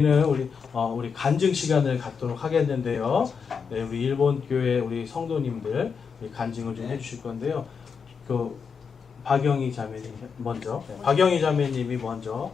는 우리 어, 우리 간증 시간을 갖도록 하겠는데요. 네, 우리 일본 교회 우리 성도님들 우리 간증을 좀 해주실 건데요. 그 박영희 자매님 먼저, 네, 박영희 자매님이 먼저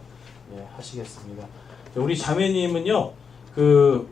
예, 하시겠습니다. 네, 우리 자매님은요, 그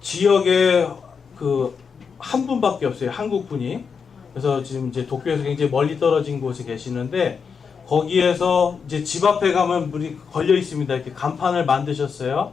지역에 그 한 분밖에 없어요. 한국 분이. 그래서 지금 이제 도쿄에서 굉장히 멀리 떨어진 곳에 계시는데 거기에서 이제 집 앞에 가면 물이 걸려 있습니다. 이렇게 간판을 만드셨어요.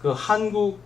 그 한국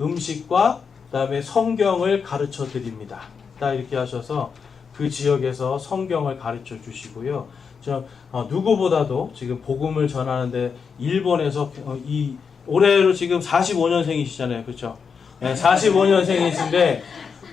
음식과 그다음에 성경을 가르쳐 드립니다. 딱 이렇게 하셔서 그 지역에서 성경을 가르쳐 주시고요. 저 어, 누구보다도 지금 복음을 전하는데 일본에서 어, 이 올해로 지금 45년생이시잖아요. 그렇죠? 네, 45년생이신데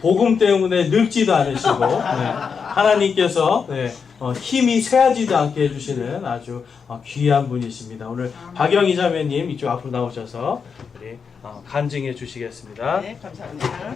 복음 때문에 늙지도 않으시고 네, 하나님께서 네, 어, 힘이 쇠하지도 않게 해주시는 아주 어, 귀한 분이십니다. 오늘 박영희 자매님 이쪽 앞으로 나오셔서 우리 어, 간증해 주시겠습니다. 네, 감사합니다.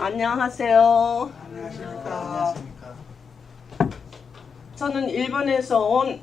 안녕하세요. 안녕하십니까. 저는 일본에서 온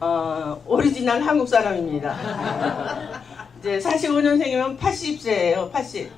어, 오리지널 한국 사람입니다. 이제 45년생이면 80세예요. 80.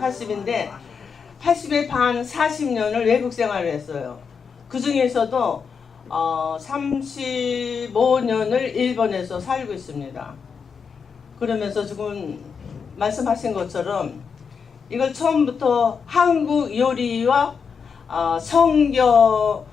80인데 80의 반 40년을 외국 생활을 했어요. 그 중에서도 어, 35년을 일본에서 살고 있습니다. 그러면서 지금 말씀하신 것처럼 이걸 처음부터 한국 요리와 어, 성경을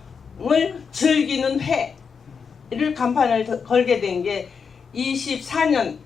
즐기는 회를 간판을 더- 걸게 된 게 24년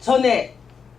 전에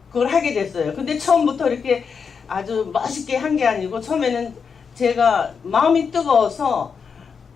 그걸 하게 됐어요. 근데 처음부터 이렇게 아주 멋있게 한 게 아니고 처음에는 제가 마음이 뜨거워서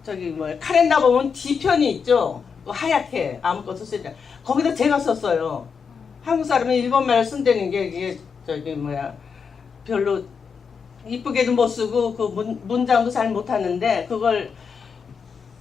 저기 뭐 카렌다 보면 뒤편이 있죠. 그 하얗게 아무것도 쓰지 않- 거기다 제가 썼어요. 한국 사람이 일본말을 쓴다는 게 이게 저기 뭐야 별로 이쁘게도 못 쓰고 그 문, 문장도 잘 못하는데 그걸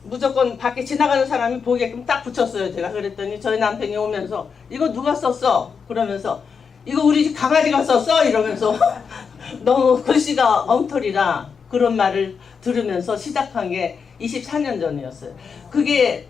무조건 밖에 지나가는 사람이 보게끔 딱 붙였어요. 제가 그랬더니 저희 남편이 오면서 이거 누가 썼어? 그러면서 이거 우리 집 강아지가 썼어? 이러면서 너무 글씨가 엉터리라 그런 말을 들으면서 시작한 게 24년 전이었어요. 그게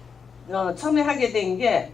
어, 처음에 하게 된게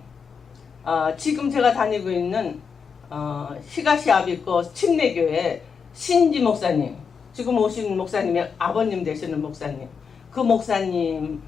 어, 지금 제가 다니고 있는 어, 히가시 아비코 침례교회 신지 목사님 지금 오신 목사님의 아버님 되시는 목사님 그 목사님께서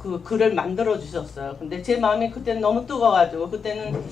그 글을 만들어 주셨어요. 근데 제 마음이 그때는 너무 뜨거워가지고 그때는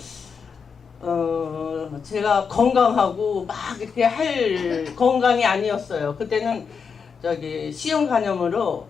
어 제가 건강하고 막 이렇게 할 건강이 아니었어요. 그때는 저기 시형 간염으로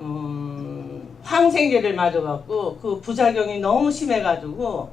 음, 항생제를 맞아갖고 그 부작용이 너무 심해가지고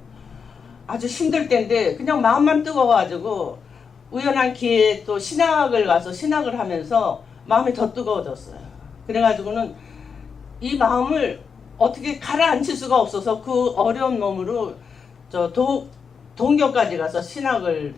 아주 힘들 때인데 그냥 마음만 뜨거워가지고 우연한 기회에 또 신학을 가서 신학을 하면서 마음이 더 뜨거워졌어요. 그래가지고는 이 마음을 어떻게 가라앉힐 수가 없어서 그 어려운 몸으로 저 도, 동교까지 가서 신학을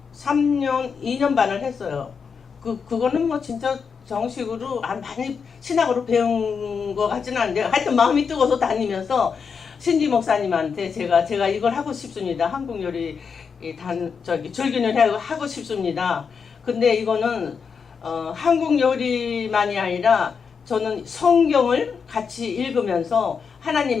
3년, 2년 반을 했어요. 그, 그거는 뭐 진짜 정식으로 안 많이 신학으로 배운 것 같지는 않은데 하여튼 마음이 뜨거워서 다니면서 신지 목사님한테 제가 제가 이걸 하고 싶습니다. 한국 요리 이단 저기 해 하고 싶습니다. 근데 이거는 어, 한국 요리만이 아니라 저는 성경을 같이 읽으면서 하나님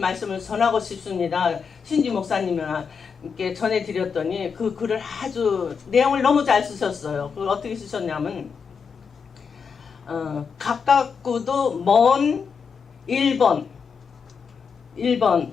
말씀을 전하고 싶습니다. 신지 목사님 께 전해드렸더니 그 글을 아주 내용을 너무 잘 쓰셨어요. 그걸 어떻게 쓰셨냐면 어, 가깝고도 먼 1번 1번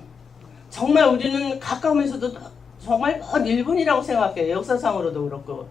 정말 우리는 가까우면서도 정말 먼 일본이라고 생각해요. 역사상으로도 그렇고.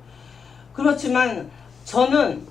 그렇지만 저는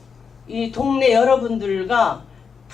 이 동네 여러분들과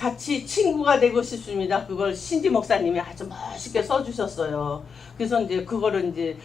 같이 친구가 되고 싶습니다. 그걸 신지 목사님이 아주 멋있게 써주셨어요. 그래서 이제 그거를 이제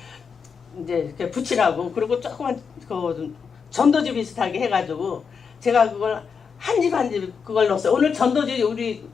이제 이렇게 붙이라고 그리고 조그만 그 전도지 비슷하게 해가지고 제가 그걸 한 집 한 집 그걸 넣었어요. 오늘 전도지 우리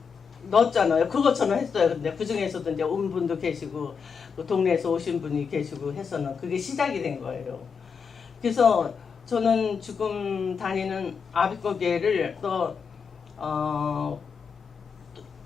넣었잖아요. 그것처럼 했어요. 근데 그 중에서도 이제 온 분도 계시고 그 동네에서 오신 분이 계시고 해서는 그게 시작이 된 거예요. 그래서 저는 지금 다니는 아비꼬교회를 또 어,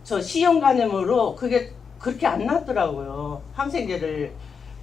저 시형 간염으로 그게 그렇게 안 낫더라고요. 항생제를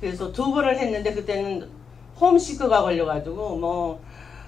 그래서 두 번을 했는데 그때는 홈시크가 걸려가지고 뭐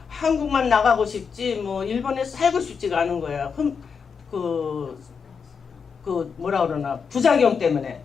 한국만 나가고 싶지 뭐 일본에 살고 싶지가 않은 거예요. 흠, 그, 그 뭐라 그러나 부작용 때문에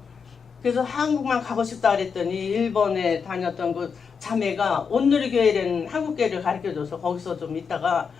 그래서 한국만 가고 싶다 그랬더니 일본에 다녔던 그 자매가 온누리 교회라는 한국 교회를 가르쳐줘서 거기서 좀 있다가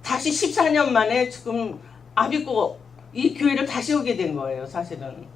다시 14년 만에 지금 아비고 이 교회를 다시 오게 된 거예요 사실은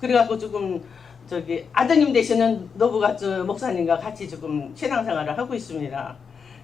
그래갖고 지금 저기 아드님 되시는 노부가츠 목사님과 같이 지금 신앙생활을 하고 있습니다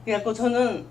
그래갖고 저는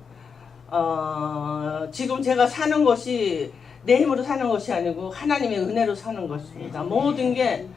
어, 지금 제가 사는 것이 내 힘으로 사는 것이 아니고 하나님의 은혜로 사는 것입니다. 모든 게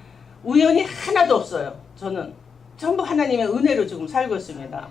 우연이 하나도 없어요. 저는 전부 하나님의 은혜로 지금 살고 있습니다.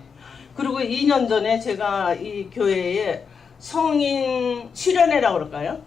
그리고 2년 전에 제가 이 교회에 성인 수련회라고 그럴까요?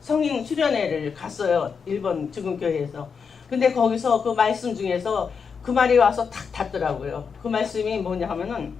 성인 수련회를 갔어요. 일본 지금 교회에서. 근데 거기서 그 말씀 중에서 그 말이 와서 탁 닿더라고요. 그 말씀이 뭐냐 하면은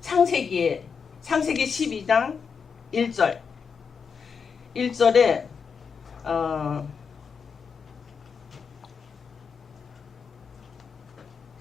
창세기에 창세기 12장 1절 1절에 어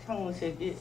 창세기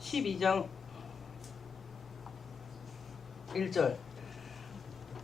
12장 1절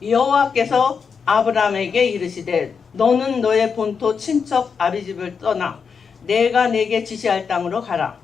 여호와께서 아브라함에게 이르시되 너는 너의 본토 친척 아비집을 떠나 내가 내게 지시할 땅으로 가라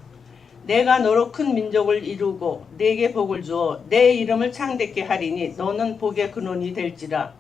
내가 너로 큰 민족을 이루고 내게 복을 주어 내 이름을 창대케 하리니 너는 복의 근원이 될지라.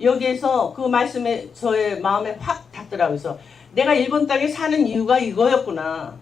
여기에서 그 말씀에 저의 마음에 확 닿더라고요. 그래서 내가 일본 땅에 사는 이유가 이거였구나.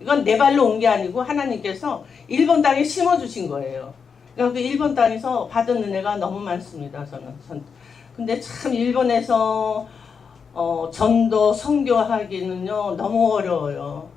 이건 내 발로 온 게 아니고 하나님께서 일본 땅에 심어 주신 거예요. 그러니까 그 일본 땅에서 받은 은혜가 너무 많습니다. 저는. 전- 근데 참 일본에서 어, 전도 선교하기는요 너무 어려워요.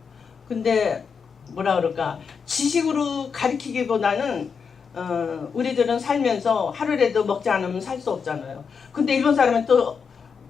근데 뭐라 그럴까 지식으로 가르치기보다는 어, 우리들은 살면서 하루라도 먹지 않으면 살 수 없잖아요. 근데 일본 사람은 또,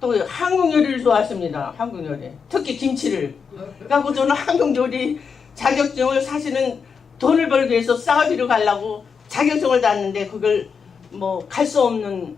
또 한국 요리를 좋아하십니다. 한국 요리. 특히 김치를. 그래갖고 저는 한국 요리 자격증을 사실은 돈을 벌기 위해서 사우디로 가려고 자격증을 땄는데 그걸 뭐 갈 수 없는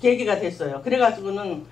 계기가 됐어요. 그래가지고는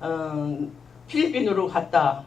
어, 필리핀으로 갔다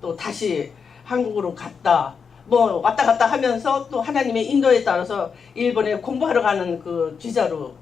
또 다시 한국으로 갔다 뭐 왔다 갔다 하면서 또 하나님의 인도에 따라서 일본에 공부하러 가는 그 비자로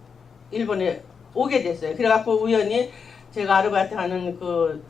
일본에 오게 됐어요. 그래갖고 우연히 제가 아르바이트 하는 그,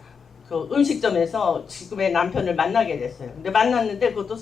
그 음식점에서 지금의 남편을 만나게 됐어요. 근데 만났는데 그것도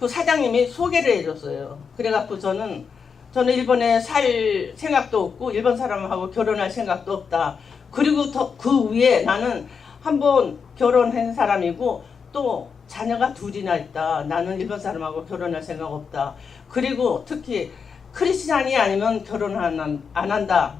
그 사장님이 소개를 해줬어요. 그래갖고 저는 저는 일본에 살 생각도 없고 일본 사람하고 결혼할 생각도 없다. 그리고 더 그 위에 나는 한번 결혼한 사람이고 또 자녀가 둘이나 있다. 나는 일본 사람하고 결혼할 생각 없다. 그리고 특히 크리스찬이 아니면 결혼 안, 한- 안 한다.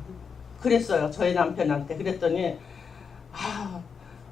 그랬어요. 저희 남편한테. 그랬더니 아,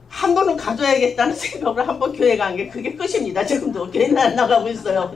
한 번은 가져야겠다는 생각으로 한 번 교회 간 게 그게 끝입니다. 지금도 교회는 안 나가고 있어요.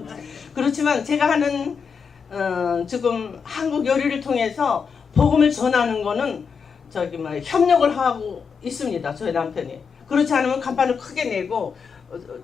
그렇지만 제가 하는 어, 지금 한국 요리를 통해서 복음을 전하는 거는 저기 뭐 협력을 하고 있습니다. 저희 남편이. 그렇지 않으면 간판을 크게 내고 어,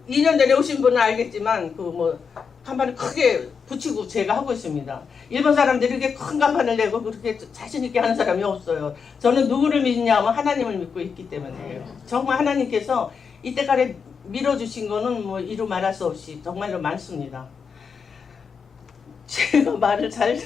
2년 전에 오신 분은 알겠지만 그 뭐 간판을 크게 붙이고 제가 하고 있습니다. 일본 사람들이 이렇게 큰 간판을 내고 그렇게 자신 있게 하는 사람이 없어요. 저는 누구를 믿느냐면 하나님을 믿고 있기 때문이에요. 정말 하나님께서 이때까지 밀어주신 거는 뭐 이루 말할 수 없이 정말로 많습니다. 제가 말을 잘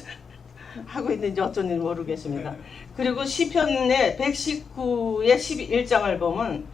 하고 있는지 어쩐지 모르겠습니다. 그리고 시편의 119의 11장을 보면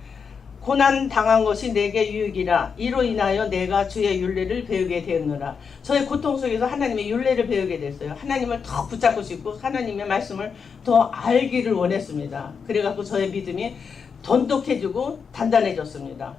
고난 당한 것이 내게 유익이라 이로 인하여 내가 주의 윤례를 배우게 되었노라. 저의 고통 속에서 하나님의 윤례를 배우게 됐어요. 하나님을 더 붙잡고 싶고 하나님의 말씀을 더 알기를 원했습니다. 그래갖고 저의 믿음이 돈독해지고 단단해졌습니다.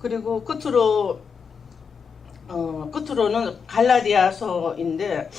그리고 끝으로 어, 끝으로는 갈라디아서인데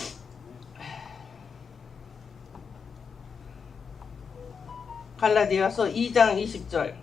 갈라디아서 2장 20절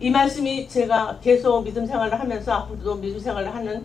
이 말씀이 제가 계속 믿음 생활을 하면서 앞으로도 믿음 생활을 하는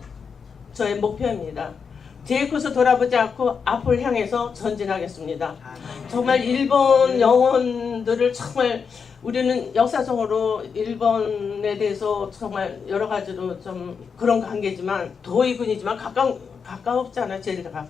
저의 목표입니다. 뒤에코서 돌아보지 않고 앞을 향해서 전진하겠습니다. 정말 일본 영혼들을 정말 우리는 역사적으로 일본에 대해서 정말 여러 가지로 좀 그런 관계지만 도의군이지만 가까 가까웠잖아요. 제일 가.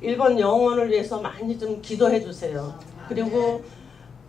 일본 영혼을 위해서 많이 좀 기도해 주세요. 그리고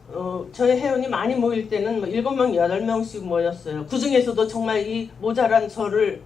어, 저희 회원이 많이 모일 때는 뭐 7명, 8명씩 모였어요. 그 중에서도 정말 이 모자란 저를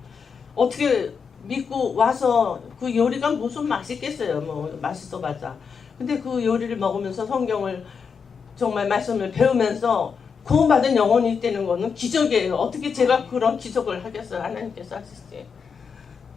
어떻게 믿고 와서 그 요리가 무슨 맛있겠어요. 뭐 맛있어봤자. 근데 그 요리를 먹으면서 성경을 정말 말씀을 배우면서 구원받은 영혼이 있다는 거는 기적이에요. 어떻게 제가 그런 기적을 하겠어요. 하나님께서 하시지.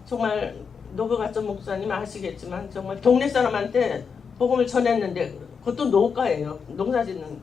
정말 노그가점 목사님 아시겠지만 정말 동네 사람한테 복음을 전했는데 그것도 농가예요. 농사 짓는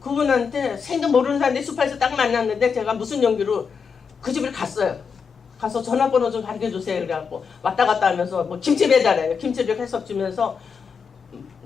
그분한테 생전 모르는 사람인데 슈퍼에서 딱 만났는데 제가 무슨 용기로 그 집을 갔어요. 가서 전화번호 좀 가르쳐 주세요. 그래갖고 왔다 갔다 하면서 뭐 김치 배달해요. 김치를 해서 주면서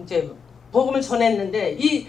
이제 복음을 전했는데 이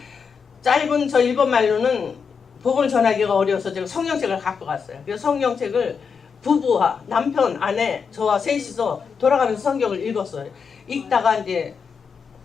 짧은 저 일본 말로는 복음을 전하기가 어려워서 제가 성경책을 갖고 갔어요. 그래서 성경책을 부부와 남편, 아내, 저와 셋이서 돌아가면서 성경을 읽었어요. 읽다가 이제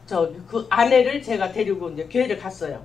저 그 아내를 제가 데리고 이제 교회를 갔어요.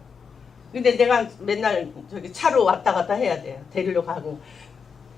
근데 내가 맨날 저기 차로 왔다 갔다 해야 돼요. 데리러 가고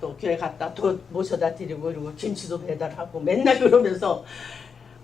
또 교회 갔다 또 모셔다 드리고 그리고 김치도 배달하고 맨날 그러면서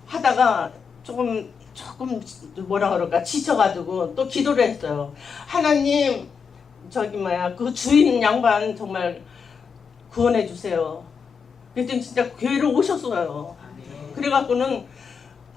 하다가 조금 조금 뭐라 그럴까 지쳐가지고 또 기도를 했어요. 하나님 저기 뭐야 그 주인 양반 정말 구원해 주세요. 그랬더니 진짜 교회로 오셨어요. 그래갖고는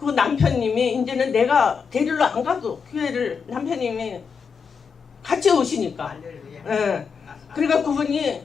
그 남편님이 이제는 내가 데리러 안 가도 교회를 남편님이 같이 오시니까. 예. 그러니까 그분이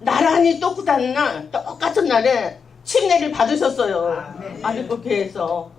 나란히 똑같은 날, 똑같은 날에 침례를 받으셨어요. 아직도 교회에서.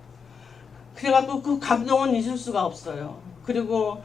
그래갖고 그 감동은 잊을 수가 없어요. 그리고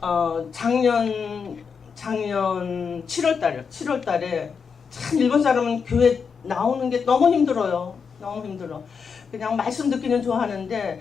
어, 작년 작년 7월 달에 7월 달에 참 일본 사람은 교회 나오는 게 너무 힘들어요. 너무 힘들어. 그냥 말씀 듣기는 좋아하는데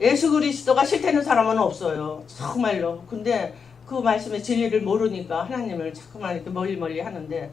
예수 그리스도가 싫다는 사람은 없어요. 정말로. 근데 그 말씀의 진리를 모르니까 하나님을 자꾸만 이렇게 멀리 멀리 하는데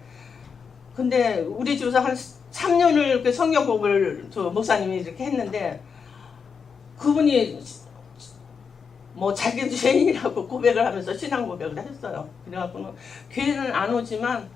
근데 우리 집에서 한 3년을 그 성경 공부를 저 목사님이 이렇게 했는데 그분이 뭐 자기 죄인이라고 고백을 하면서 신앙 고백을 했어요. 그래갖고는 교회는 안 오지만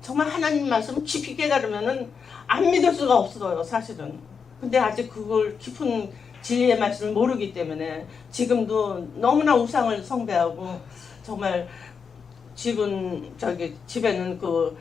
정말 하나님 말씀 깊이 깨달으면은 안 믿을 수가 없어요, 사실은. 근데 아직 그걸 깊은 진리의 말씀을 모르기 때문에 지금도 너무나 우상을 숭배하고 정말 집은 저기 집에는 그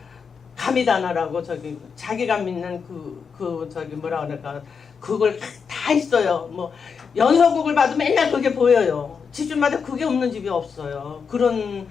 가미다나라고 저기 자기가 믿는 그, 그 저기 뭐라 그럴까 그걸 다 있어요. 뭐 연서국을 봐도 맨날 그게 보여요. 집집마다 그게 없는 집이 없어요. 그런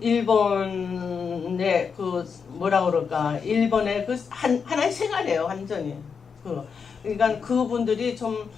일본의 그 뭐라 그럴까 일본의 그 한 하나의 생활이에요 완전히. 그 그러니까 그분들이 좀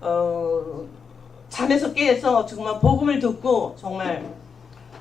어, 잠에서 깨서 정말 복음을 듣고 정말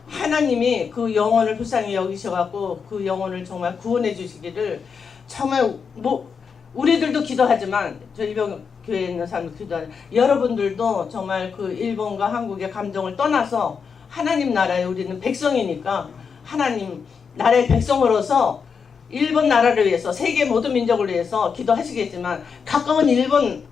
하나님이 그 영혼을 불쌍히 여기셔갖고 그 영혼을 정말 구원해 주시기를 정말 뭐 우리들도 기도하지만 저 일본 교회에 있는 사람도 기도하는 여러분들도 정말 그 일본과 한국의 감정을 떠나서 하나님 나라에 우리는 백성이니까 하나님 나라의 백성으로서 일본 나라를 위해서 세계 모든 민족을 위해서 기도하시겠지만 가까운 일본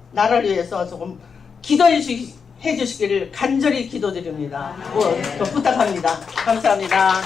나라를 위해서 조금 기도해 주시, 해 주시기를 간절히 기도드립니다. 뭐, 또 부탁합니다. 감사합니다.